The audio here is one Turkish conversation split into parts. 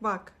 Bak.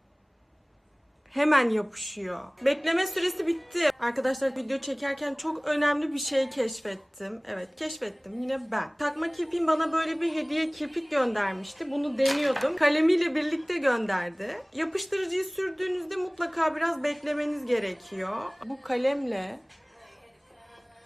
Hemen yapışıyor. Bekleme süresi bitti. Arkadaşlar video çekerken çok önemli bir şey keşfettim. Evet keşfettim yine ben. Takma kirpiğim bana böyle bir hediye kirpik göndermişti. Bunu deniyordum. Kalemiyle birlikte gönderdi. Yapıştırıcıyı sürdüğünüzde mutlaka biraz beklemeniz gerekiyor. Bu kalemle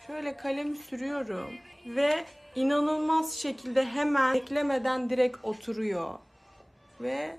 şöyle kalemi sürüyorum ve inanılmaz şekilde hemen beklemeden direkt oturuyor. Ve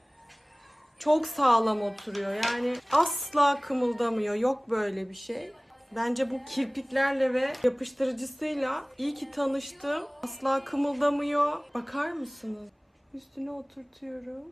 çok sağlam oturuyor. Yani asla kımıldamıyor. Yok böyle bir şey. Bence bu kirpiklerle ve yapıştırıcısıyla iyi ki tanıştım. Asla kımıldamıyor. Bakar mısınız? Üstüne oturtuyorum.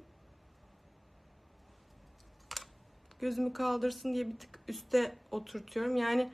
Gözümü kaldırsın diye bir tık üste oturtuyorum. Yani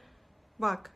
bak.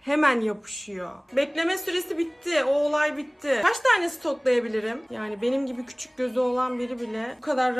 Hemen yapışıyor. Bekleme süresi bitti. O olay bitti. Kaç tane stoklayabilirim? Yani benim gibi küçük gözü olan biri bile bu kadar